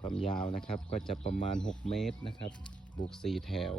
ความยาวนะครับก็จะประมาณ 6 เมตรนะครับปลูก4 แถว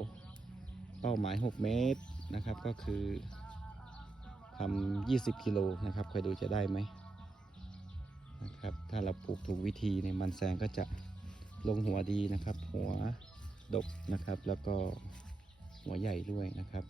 เป้าหมาย 6 เมตรนะครับก็คือทำ20 กิโลนะครับใคอยดูจะได้ไหมนะครับถ้าเราปลูกถูกวิธีเนี่ยมันแซงก็จะลงหัวดีนะครับ หัวดกนะครับแล้วก็หัวใหญ่ด้วยนะครับ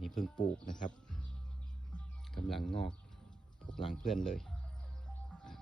นี่เพิ่งปลูกนะครับกำลังงอกปลูกหลังเพื่อนเลย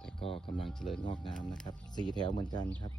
แต่ก็กำลังเจริญงอกงามนะครับสี่แถวเหมือนกันครับ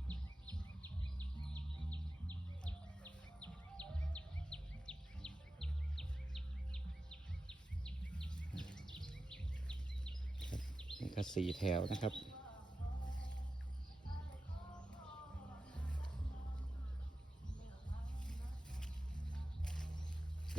นี่ก็สี่แถวนะครับ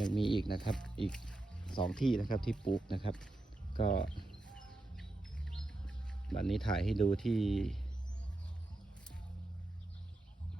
ยังมีอีกนะครับอีกสองที่นะครับที่ปลูกนะครับ ก็ วันนี้ถ่ายให้ดูที่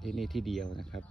ที่นี่ที่เดียวนะครับ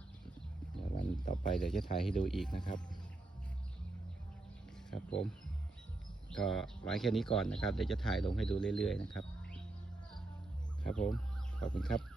เดี๋ยววันต่อไปเดี๋ยวจะถ่ายให้ดูอีกนะครับ ครับผม ก็ไว้แค่นี้ก่อนนะครับเดี๋ยวจะถ่ายลงให้ดูเรื่อยๆนะครับ ครับผมขอบคุณครับ